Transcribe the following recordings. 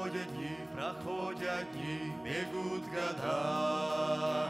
Проходят дни, проходят дни, бегут года.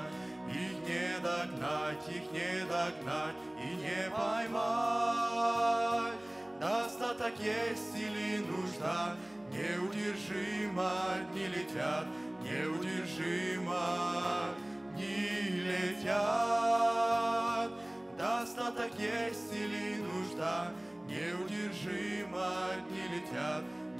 Их не догнать, их не догнать и не поймать. Достаток есть или нужда, неудержимо дни летят, неудержимо дни летят. Достаток есть или нужда, неудержимо дни летят,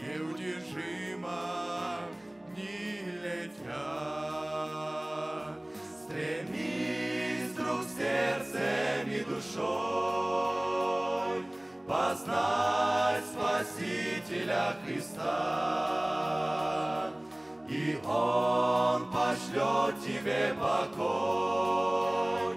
неудержимо дни летят. Стремись, друг, сердцем и душой познать Спасителя Христа. И Он пошлет тебе покой,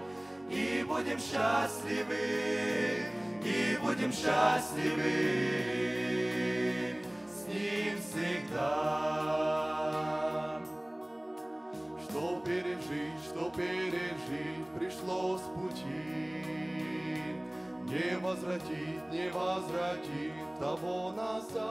и будем счастливы, и будем счастливы не возвратить, не возвратить того назад.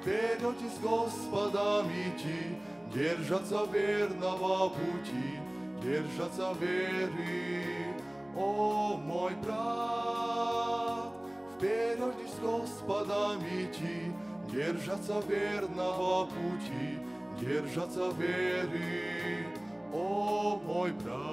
Вперед с Господом идти, держаться верного пути, держаться веры, о мой брат. Вперед с Господом идти, держаться верного пути, держаться веры, о мой брат.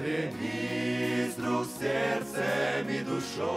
Стремись, друг, сердцем и душой.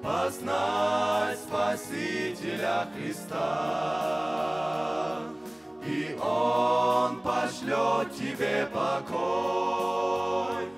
Познать Спасителя Христа. И Он пошлет тебе покой,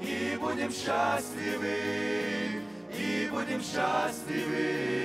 и будем счастливы, и будем счастливы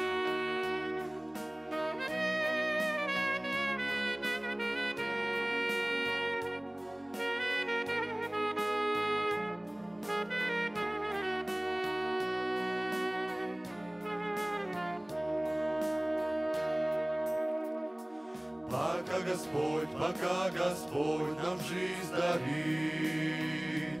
Пока Господь, пока Господь нам жизнь дарит,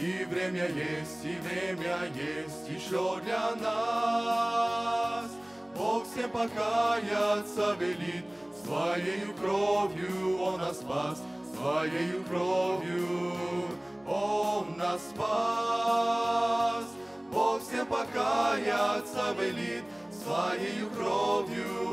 и время есть, и время есть еще для нас. Бог всем покаяться велит, Своею кровью Он нас спас, Своею кровью Он нас спас. Бог всем покаяться велит, Своею кровью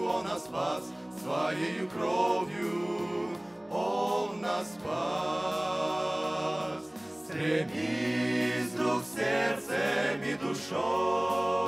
Своею кровью Он нас спас. Стремись, друг, сердцем и душой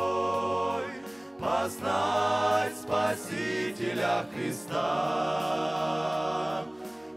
познать Спасителя Христа.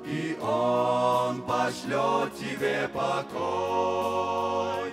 И Он пошлет тебе покой,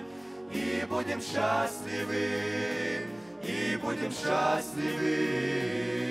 и будем счастливы, и будем счастливы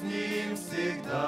с Ним всегда.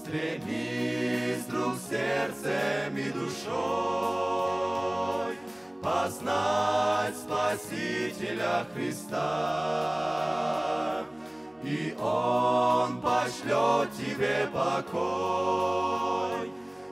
Стремись, друг, сердцем и душой познать Спасителя Христа. И Он пошлет тебе покой,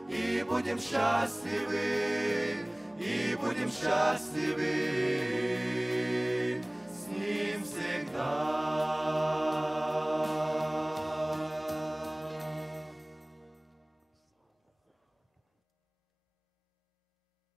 и будем счастливы, и будем счастливы с Ним всегда.